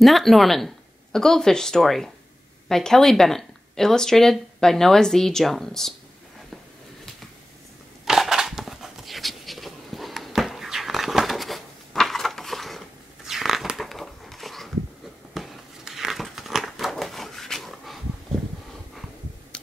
Not Norman, a goldfish story by Kelly Bennett, illustrated by Noah Z. Jones.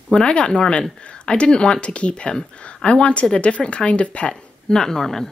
When I got Norman, I didn't want to keep him. I wanted a different kind of pet, not Norman.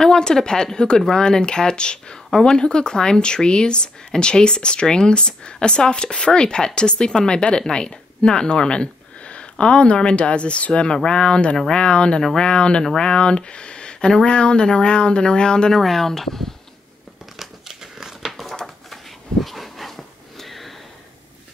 I wanted a pet who could run and catch, or one who could climb trees and chase strings, a soft, furry pet to sleep on my bed at night, not Norman. All Norman does is swim around and around and around and around and around and around and around and around.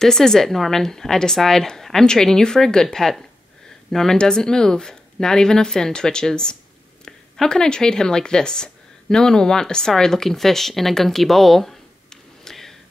This is it, Norman, I decide. I'm trading you for a good pet. Norman doesn't move, not even a fin twitches. How can I trade him like this? No one will want a sorry looking fish in a gunky bowl.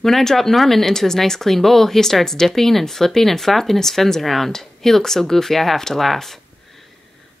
When I drop Norman into his nice clean bowl, he starts dipping and flipping and flapping his fins around. He looks so goofy I have to laugh.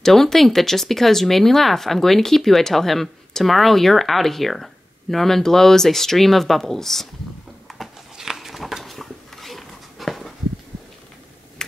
Don't think that just because you made me laugh, I'm going to keep you, I tell him. Tomorrow you're out of here. Norman blows a stream of bubbles.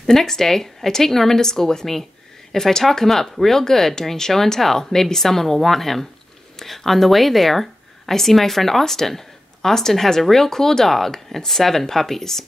The next day, I take Norman to school with me. If I talk him up real good during show and tell, maybe someone will want him. On the way there, I see my friend Austin. Austin has a real cool dog and seven puppies.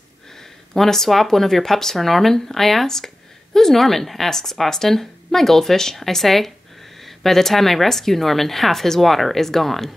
Want to swap one of your pups for Norman? I ask. Who's Norman? asks Austin. My goldfish, I say. By the time I rescue Norman, half his water is gone.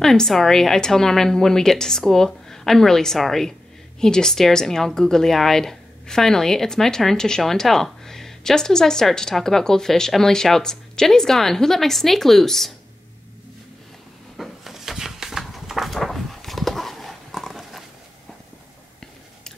I'm sorry, I tell Norman when we get to school. I'm really sorry. He just stares at me all googly eyed. Finally, it's my turn to show and tell. Just as I start to talk about goldfish, Emily shouts, Jenny's gone! Who let my snake loose?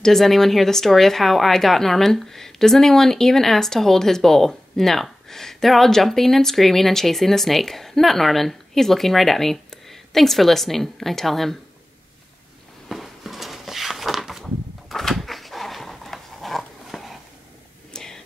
Does anyone hear the story of how I got Norman? Does anyone even ask to hold his bowl? No. They're all jumping and screaming and chasing the snake. Not Norman. He's looking right at me. Thanks for listening, I tell him.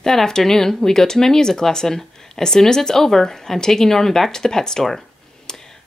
That afternoon, we go to my music lesson. As soon as it's over, I'm taking Norman back to the pet store.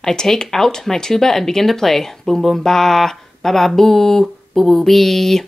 I take out my tuba and begin to play. Boom boom ba, ba ba boo, boo boo bee.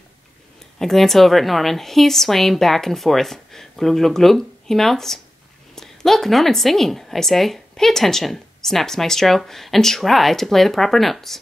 I glance over at Norman. He's swaying back and forth. Glug glug glug, he mouths. Look, Norman's singing, I say. Pay attention, snaps Maestro, and try to play the proper notes.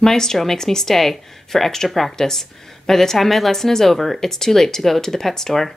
Maestro makes me stay for extra practice. By the time my lesson is over, it's too late to go to the pet store.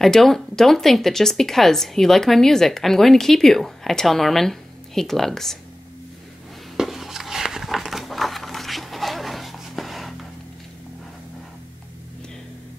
I don't don't think that just because you like my music, I'm going to keep you, I tell Norman. He glugs.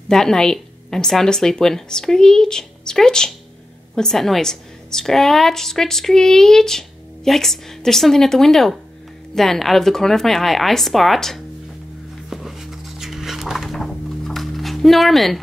That night, I'm sound asleep when screech, scritch. What's that noise? Scratch, scritch, screech. Yikes, there's something at the window. Then, out of the corner of my eye, I spot Norman.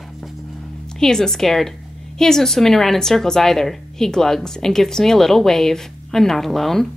He isn't scared. He isn't swimming around in circles either. He glugs and gives me a little wave. I'm not alone.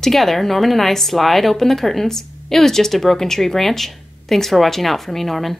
Together, Norman and I slide open the curtains. It was just a broken tree branch. Thanks for watching out for me, Norman.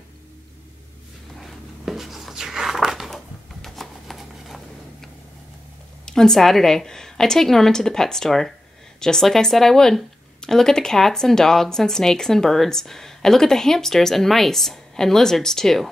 On Saturday, I take Norman to the pet store, just like I said I would. I look at the cats and dogs and snakes and birds. I look at the hamsters and mice and lizards too.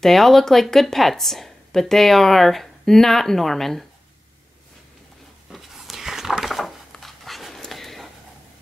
They all look like good pets, but they are not Norman.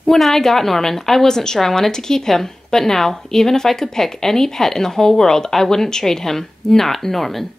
When I got Norman, I wasn't sure I wanted to keep him, but now, even if I could pick any pet in the whole world, I wouldn't trade him. Not Norman.